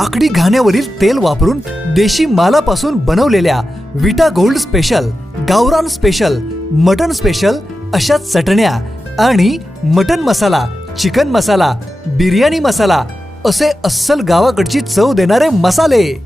लाकडी घाण्यावरील तेल वापरून देशी मालापासून बनवलेल्या विटा गोल्ड स्पेशल गावरान स्पेशल मटन स्पेशल अशा चटण्या आणि मटन मसाला चिकन मसाला बिर्याणी मसाला असे अस्सल गावाकडची चव देणारे मसाले.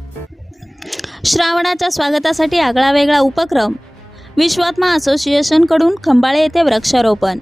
श्रावणाच्या स्वागतासाठी आगळा वेगळा उपक्रम. विश्वात्मा असोसिएशनकडून खंबाळे येथे वृक्षारोपण.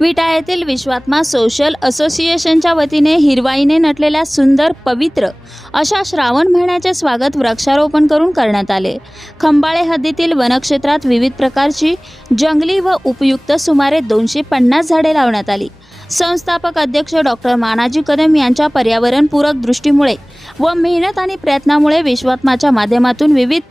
विटा येथील विश्वात्मा सोशल असोसिएशनच्या वतीने हिरवाईने नटलेल्या सुंदर पवित्र अशा श्रावण महिन्याचे स्वागत वृक्षारोपण करून करण्यात आले. खंबाळे हद्दीतील वनक्षेत्रात विविध प्रकारची जंगली व उपयुक्त सुमारे दोनशे पन्नास झाडे लावण्यात आली. संस्थापक अध्यक्ष डॉक्टर मानाजी कदम यांच्या पर्यावरणपूरक दृष्टीमुळे व मेहनत आणि प्रयत्नामुळे विश्वात्माच्या माध्यमातून विविध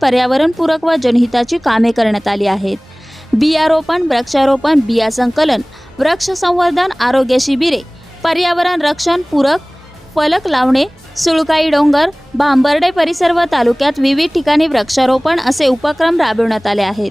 पर्यावरणपूरक व जनहिताची कामे करण्यात आली आहेत. बियारोपण वृक्षारोपण बिया संकलन वृक्ष संवर्धन आरोग्य शिबिरे पर्यावरण रक्षण पूरक फलक लावणे सुळकाई डोंगर भांबर्डे परिसर व तालुक्यात विविध ठिकाणी वृक्षारोपण असे उपक्रम राबविण्यात आले आहेत.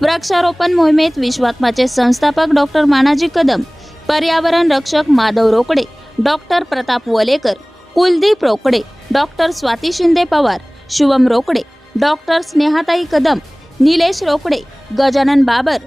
वृक्षारोपण मोहिमेत विश्वात्माचे संस्थापक डॉक्टर मानाजी कदम पर्यावरण रक्षक Madhav Rokade doctor Pratap Walekar Kuldeep Rokade doctor Swati Shinde Pawar Shubham Rokade doctor Snehatai Kadam Nilesh Rokade Gajanan Babar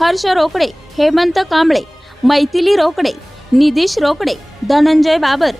Harsh Rokade Hemant Kamble Maithili Rokade Nidhish Rokade Dhananjay Babar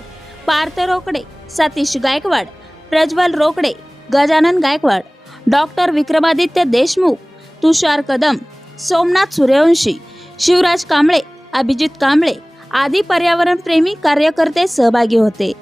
Parth Rokade Satish Gaikwad Prajwal Rokade Gajanan Gaikwad doctor Vikramaditya Deshmukh Tushar Kadam Somnath Suryavanshi Shivraj Kamble Abhijit Kamble आदी पर्यावरणप्रेमी कार्यकर्ते सहभागी होते.